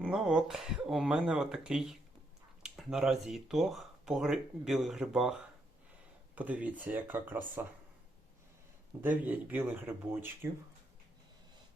Ну от, у мене отакий наразі ітог по гри... білих грибах. Подивіться, яка краса. 9 білих грибочків.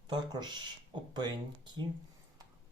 Також опенькі.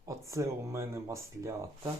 Оце у мене маслята.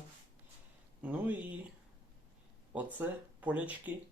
Ну і оце полячки.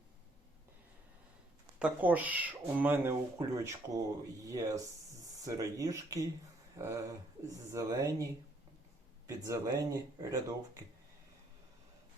Також у мене у кульочку є сироїжки, е, зелені, підзелені рядовки.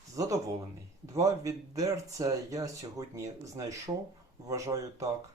Задоволений. Два відерця я сьогодні знайшов, вважаю так.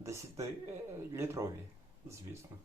10-літрові, звісно.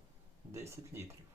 10 літрів.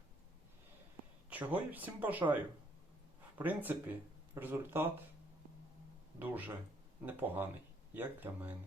Чого я всім бажаю. В принципі, результат дуже непоганий, як для мене.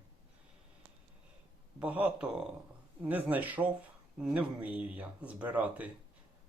Багато не знайшов, не вмію я збирати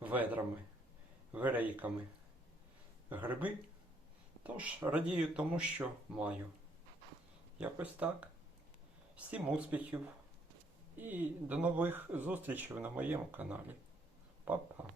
ведрами, верейками гриби. Тож радію тому, що маю. Якось так. Всім успіхів і до нових зустрічей на моєму каналі. Па-па.